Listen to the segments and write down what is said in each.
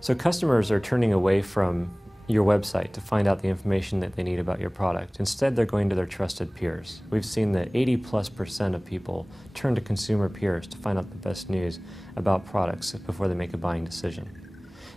So customers are turning away from your website to find out the information that they need about your product. Instead, they're going to their trusted peers. We've seen that 80 plus percent of people turn to consumer peers to find out the best news about products before they make a buying decision.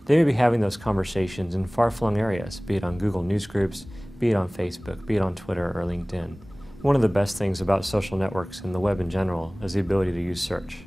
They may be having those conversations in far flung areas, be it on Google News Groups, be it on Facebook, be it on Twitter or LinkedIn. One of the best things about social networks and the web in general is the ability to use search.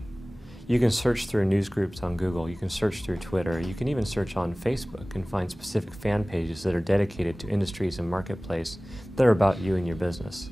You can search through news groups on Google, you can search through Twitter, you can even search on Facebook and find specific fan pages that are dedicated to industries and marketplace that are about you and your business.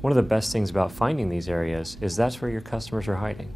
One of the best things about finding these areas is that's where your customers are hiding.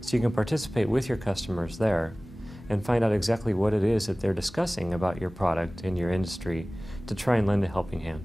So you can participate with your customers there and find out exactly what it is that they're discussing about your product and your industry to try and lend a helping hand.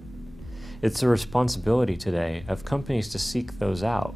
It's the responsibility today of companies to seek those out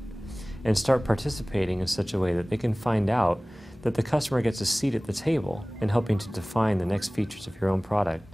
and start participating in such a way that they can find out that the customer gets a seat at the table in helping to define the next features of your own product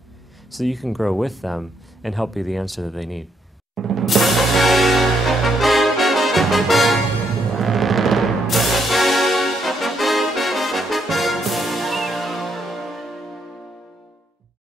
so that you can grow with them and help be the answer that they need.